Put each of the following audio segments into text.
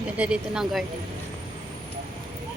Ganda dito ng garden.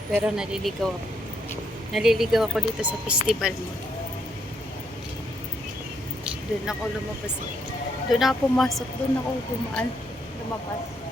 Pero naliligaw ako. Naliligaw ako dito sa festival mo. Doon ako lumabas. eh. Doon ako pumasok. Doon ako dumaan. Lumabas.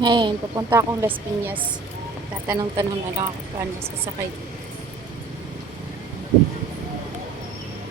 Ngayon, pupunta akong Las Piñas. Tatanong-tanong na lang ako paano sasakay.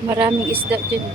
Maraming isda dyan.